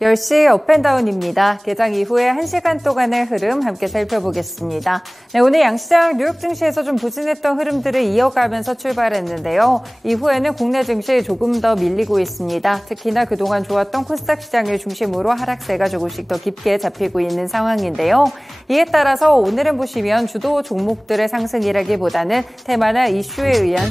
10시 업앤다운입니다. 개장 이후에 1시간 동안의 흐름 함께 살펴보겠습니다. 네, 오늘 양시장 뉴욕 증시에서 좀 부진했던 흐름들을 이어가면서 출발했는데요. 이후에는 국내 증시 조금 더 밀리고 있습니다. 특히나 그동안 좋았던 코스닥 시장을 중심으로 하락세가 조금씩 더 깊게 잡히고 있는 상황인데요. 이에 따라서 오늘은 보시면 주도 종목들의 상승이라기보다는 테마나 이슈에 의한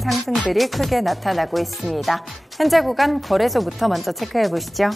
상승들이 크게 나타나고 있습니다. 현재 구간 거래소부터 먼저 체크해 보시죠.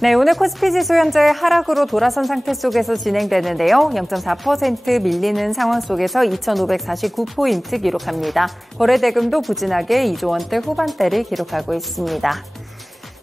네, 오늘 코스피 지수 현재 하락으로 돌아선 상태 속에서 진행되는데요. 0.4% 밀리는 상황 속에서 2,549포인트 기록합니다. 거래 대금도 부진하게 2조 원대 후반대를 기록하고 있습니다.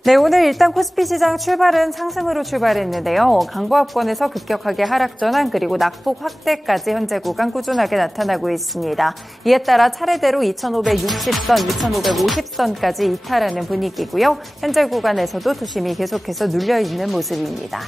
네, 오늘 일단 코스피 시장 출발은 상승으로 출발했는데요. 강보합권에서 급격하게 하락 전환 그리고 낙폭 확대까지 현재 구간 꾸준하게 나타나고 있습니다. 이에 따라 차례대로 2560선, 2550선까지 이탈하는 분위기고요. 현재 구간에서도 투심이 계속해서 눌려 있는 모습입니다.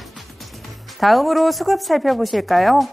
다음으로 수급 살펴보실까요?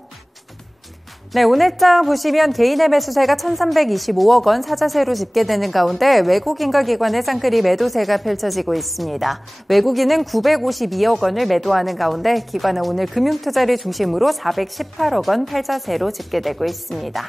네, 오늘장 보시면 개인의 매수세가 1,325억 원 사자세로 집계되는 가운데 외국인과 기관의 쌍끌이 매도세가 펼쳐지고 있습니다. 외국인은 952억 원을 매도하는 가운데 기관은 오늘 금융투자를 중심으로 418억 원 팔자세로 집계되고 있습니다.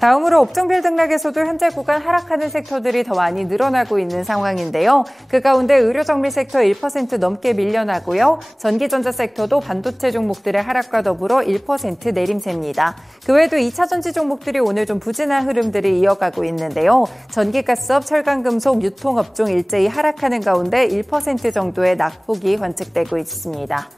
다음으로 업종별 등락에서도 현재 구간 하락하는 섹터들이 더 많이 늘어나고 있는 상황인데요. 그 가운데 의료정밀 섹터 1% 넘게 밀려나고요. 전기전자 섹터도 반도체 종목들의 하락과 더불어 1% 내림세입니다. 그 외에도 2차 전지 종목들이 오늘 좀 부진한 흐름들을 이어가고 있는데요. 전기가스업, 철강금속, 유통업종 일제히 하락하는 가운데 1% 정도의 낙폭이 관측되고 있습니다.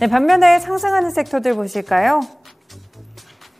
네, 반면에 상승하는 섹터들 보실까요?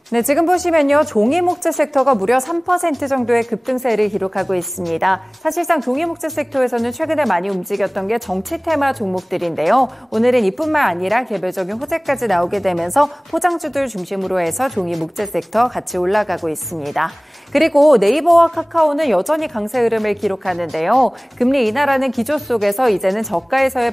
네, 지금 보시면요. 종이 목재 섹터가 무려 3% 정도의 급등세를 기록하고 있습니다. 사실상 종이 목재 섹터에서는 최근에 많이 움직였던 게 정치 테마 종목들인데요. 오늘은 이뿐만 아니라 개별적인 호재까지 나오게 되면서 포장주들 중심으로 해서 종이 목재 섹터 같이 올라가고 있습니다. 그리고 네이버와 카카오는 여전히 강세 흐름을 기록하는데요. 금리 인하라는 기조 속에서 이제는 저가에서의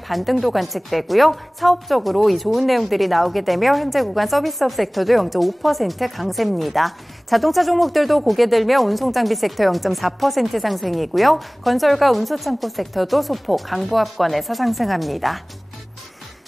반등도 관측되고요. 사업적으로 이 좋은 내용들이 나오게 되며 현재 구간 서비스업 섹터도 0.5% 강세입니다. 자동차 종목들도 고개 들며 운송장비 섹터 0.4% 상승이고요. 건설과 운수창고 섹터도 소폭 강보합권에서 상승합니다.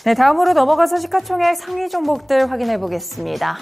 네, 다음으로 넘어가서 시가총액 상위 종목들 확인해 보겠습니다.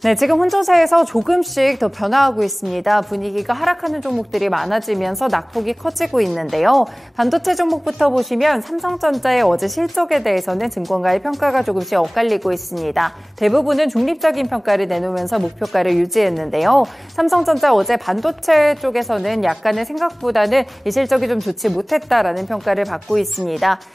네, 지금 혼조세에서 조금씩 더 변화하고 있습니다. 분위기가 하락하는 종목들이 많아지면서 낙폭이 커지고 있는데요. 반도체 종목부터 보시면 삼성전자의 어제 실적에 대해서는 증권가의 평가가 조금씩 엇갈리고 있습니다. 대부분은 중립적인 평가를 내놓으면서 목표가를 유지했는데요. 삼성전자 어제 반도체 쪽에서는 약간의 생각보다는 이 실적이 좀 좋지 못했다라는 평가를 받고 있습니다.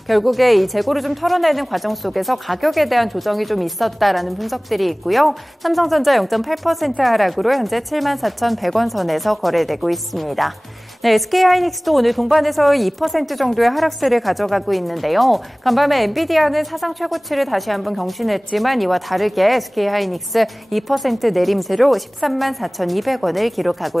결국에 이 재고를 좀 털어내는 과정 속에서 가격에 대한 조정이 좀 있었다라는 분석들이 있고요. 삼성 삼성전자 0.8% 하락으로 현재 74,100원 선에서 거래되고 있습니다. 네, SK하이닉스도 오늘 동반에서 2% 정도의 하락세를 가져가고 있는데요. 간밤에 엔비디아는 사상 최고치를 다시 한번 경신했지만 이와 다르게 SK하이닉스 2% 내림세로 13만 4,200원을 기록하고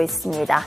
있습니다.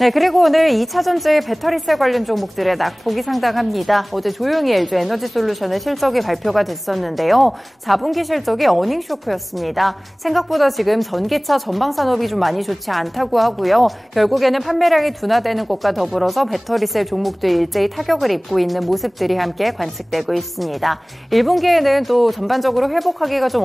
네, 그리고 오늘 2차 전지 배터리셀 관련 종목들의 낙폭이 상당합니다. 어제 조용히 LG 에너지 솔루션의 실적이 발표가 됐었는데요. 4분기 실적이 어닝 쇼크였습니다. 생각보다 지금 전기차 전방 산업이 좀 많이 좋지 않다고 하고요. 결국에는 판매량이 둔화되는 것과 더불어서 배터리셀 종목도 일제히 타격을 입고 있는 모습들이 함께 관측되고 있습니다. 1분기에는 또 전반적으로 회복하기가 좀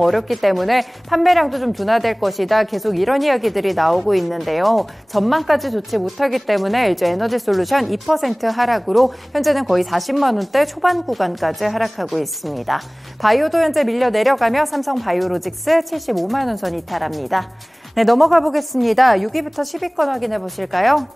어렵기 때문에 판매량도 좀 둔화될 것이다. 계속 이런 이야기들이 나오고 있는데요. 전망까지 좋지 못할 못하기 때문에 LG 에너지 솔루션 2% 하락으로 현재는 거의 40만 원대 초반 구간까지 하락하고 있습니다. 바이오도 현재 밀려 내려가며 삼성 바이오로직스 75만 원 선 이탈합니다. 네, 넘어가 보겠습니다. 6위부터 10위권 확인해 보실까요?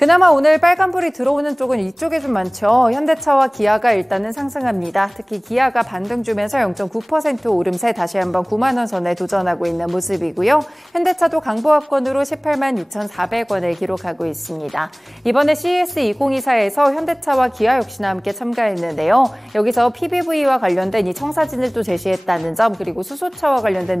그나마 오늘 빨간불이 들어오는 쪽은 이쪽에 좀 많죠. 현대차와 기아가 일단은 상승합니다. 특히 기아가 반등 주면서 0.9% 오름세 다시 한번 9만 원 선에 도전하고 있는 모습이고요. 현대차도 강보합권으로 18만 6,400원을 기록하고 있습니다. 이번에 CES 2024에서 현대차와 기아 역시나 함께 참가했는데요. 여기서 PBV와 관련된 이 청사진을 또 제시했다는 점 그리고 수소차와 관련된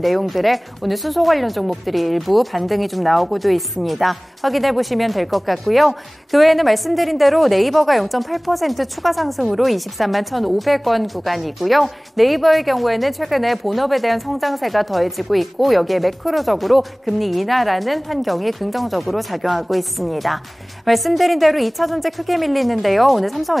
내용들에 오늘 수소 관련 종목들이 일부 반등이 좀 나오고도 있습니다. 확인해 보시면 될 것 같고요. 그 외에는 말씀드린 대로 네이버가 0.8% 추가 상승으로 23만 1,500원 구간이고요. 네이버의 경우에는 최근에 본업에 대한 성장세가 더해지고 있고 여기에 매크로적으로 금리 인하라는 환경이 긍정적으로 작용하고 있습니다. 말씀드린 대로 2차 전지 크게 밀리는데요. 오늘 삼성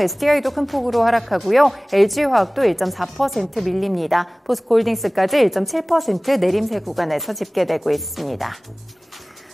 SDI도 큰 폭으로 하락하고요. LG화학도 1.4% 밀립니다. 포스코홀딩스까지 1.7% 내림세 구간에서 집계되고 있습니다.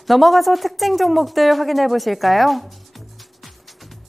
넘어가서 특징 종목들 확인해 보실까요?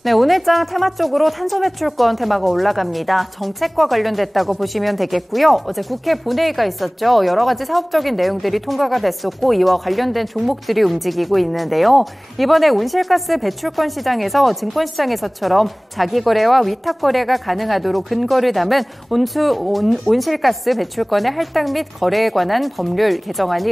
네, 오늘 장 테마 쪽으로 탄소 배출권 테마가 올라갑니다. 정책과 관련됐다고 보시면 되겠고요. 어제 국회 본회의가 있었죠. 여러 가지 사업적인 내용들이 통과가 됐었고 이와 관련된 종목들이 움직이고 있는데요. 이번에 온실가스 배출권 시장에서 증권시장에서처럼 자기 거래와 위탁 거래가 가능하도록 근거를 담은 온수, 온, 온실가스 배출권의 할당 및 거래에 관한 법률 개정안이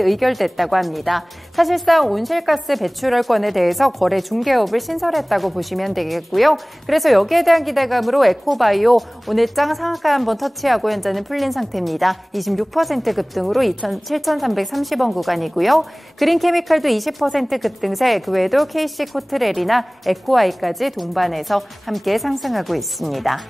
의결됐다고 합니다. 사실상 온실가스 배출권에 대해서 거래 중개업을 신설했다고 보시면 되겠고 있고요. 그래서 여기에 대한 기대감으로 에코바이오 오늘 장 상한가 한번 터치하고 현재는 풀린 상태입니다. 26% 급등으로 7,330원 구간이고요. 그린케미칼도 20% 급등세, 그 외에도 KC 코트렐이나 에코아이까지 동반해서 함께 상승하고 있습니다.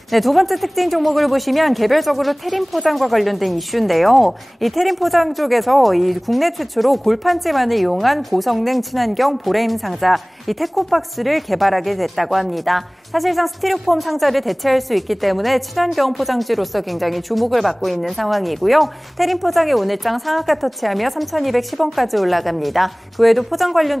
네, 두 번째 특징 종목을 보시면 개별적으로 테린 포장과 관련된 이슈인데요. 이 테린 포장 쪽에서 이 국내 최초로 골판지만을 이용한 고성능 친환경 보레임 상자 이 테코박스를 개발하게 됐다고 합니다. 사실상 스티로폼 상자를 대체할 수 있기 때문에 친환경 포장지로서 굉장히 주목을 받고 있는 상황이고요. 테린 포장의 오늘장 상한가 터치하며 3,210원까지 올라갑니다. 그 외에도 포장 관련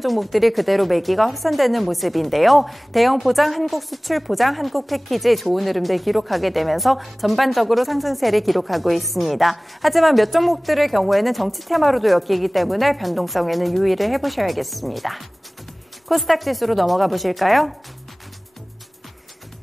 종목들이 그대로 매기가 확산되는 모습인데요. 대형 포장, 한국 수출 포장, 한국 패키지 좋은 흐름들 기록하게 되면서 전반적으로 상승세를 기록하고 있습니다. 하지만 몇 종목들의 경우에는 정치 테마로도 엮이기 때문에 변동성에는 유의를 해보셔야겠습니다. 코스닥 지수로 넘어가 보실까요?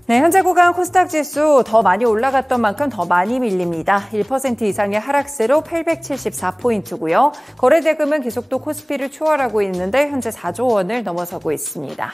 네, 현재 구간 코스닥 지수 더 많이 올라갔던 만큼 더 많이 밀립니다. 1% 이상의 하락세로 874포인트고요. 거래대금은 계속 또 코스피를 추월하고 있는데 현재 4조 원을 넘어서고 있습니다.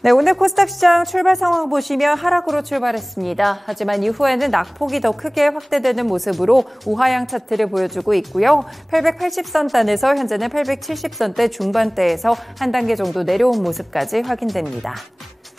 네, 오늘 코스닥 시장 출발 상황 보시면 하락으로 출발했습니다. 하지만 이후에는 낙폭이 더 크게 확대되는 모습으로 우하향 차트를 보여주고 있고요. 880선단에서 현재는 870선대 중반대에서 한 단계 정도 내려온 모습까지 확인됩니다.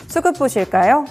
수급 보실까요?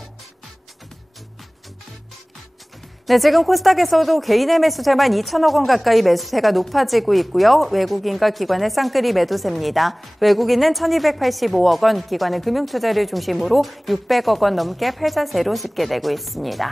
네, 지금 코스닥에서도 개인의 매수세만 2천억 원 가까이 매수세가 높아지고 있고요. 외국인과 기관의 쌍끌이 매도세입니다. 외국인은 1285억 원, 기관의 금융투자를 중심으로 600억 원 넘게 팔자세로 집계되고 있습니다.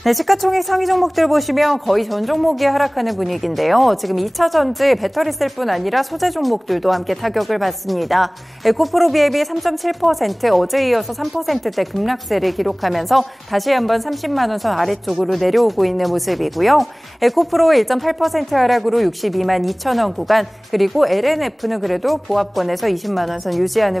네, 시가총액 상위 종목들 보시면 거의 전 종목이 하락하는 분위기인데요. 지금 2차 전지 배터리셀뿐 아니라 소재 종목들도 함께 타격을 받습니다. 에코프로 비앱이 3.7% 어제 이어서 3%대 급락세를 기록하면서 다시 한번 30만 원선 아래쪽으로 내려오고 있는 모습이고요. 에코프로 1.8% 하락으로 62만 2천 원 구간 그리고 LNF는 그래도 보합권에서 20만 원선 유지하는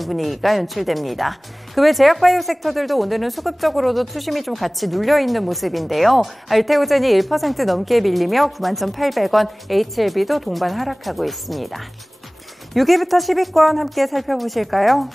분위기가 연출됩니다. 그 외 제약바이오 섹터들도 오늘은 수급적으로도 투심이 좀 같이 눌려 있는 모습인데 있는데요. 알테오젠이 1% 넘게 밀리며 91,800원, HLB도 동반 하락하고 있습니다. 6위부터 10위권 함께 살펴보실까요?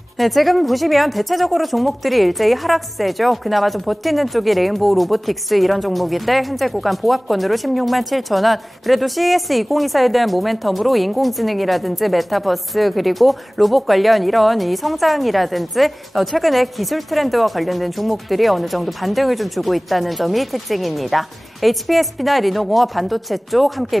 네, 지금 보시면 대체적으로 종목들이 일제히 하락세죠. 그나마 좀 버티는 쪽이 레인보우 로보틱스 이런 종목인데 현재 구간 보합권으로 16만 7천 원. 그래도 CES 2024에 대한 모멘텀으로 인공지능이라든지 메타버스 그리고 로봇 관련 이런 이 성장이라든지 어, 최근에 기술 트렌드와 관련된 종목들이 어느 정도 반등을 좀 주고 있다는 점이 특징입니다. HPSP나 리노공업 반도체 쪽 함께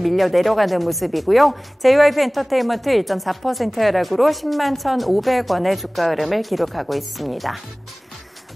밀려 내려가는 모습이고요. JYP 엔터테인먼트 1.4% 하락으로 10만 1,500원의 주가 흐름을 기록하고 있습니다.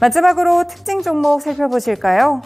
마지막으로 특징 종목 살펴보실까요?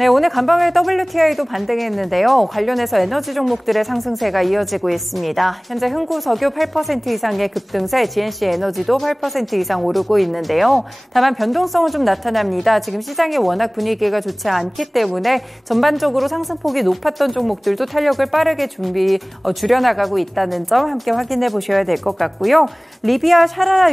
네, 오늘 간방의 WTI도 반등했는데요. 관련해서 에너지 종목들의 상승세가 이어지고 있습니다. 현재 흥구 석유 8% 이상의 급등세, GNC 에너지도 8% 이상 오르고 있는데요. 다만 변동성은 좀 나타납니다. 지금 시장이 워낙 분위기가 좋지 않기 때문에 전반적으로 상승폭이 높았던 종목들도 탄력을 빠르게 준비 어, 줄여나가고 있다는 점 함께 확인해 보셔야 될 것 같고요. 리비아 샤라라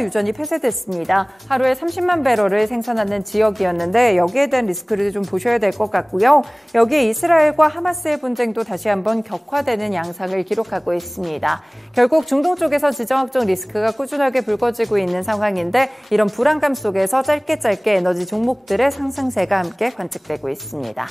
유전이 폐쇄됐습니다. 하루에 30만 배럴을 생산하는 지역이었는데 여기에 대한 리스크를 좀 보셔야 될 것 같습니다. 이어갔고요. 여기에 이스라엘과 하마스의 분쟁도 다시 한번 격화되는 양상을 기록하고 있습니다. 결국 중동 쪽에서 지정학적 리스크가 꾸준하게 불거지고 있는 상황인데 이런 불안감 속에서 짧게 짧게 에너지 종목들의 상승세가 함께 관측되고 있습니다.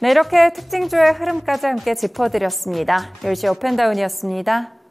네, 이렇게 특징주의 흐름까지 함께 짚어드렸습니다. 10시 오펜다운이었습니다.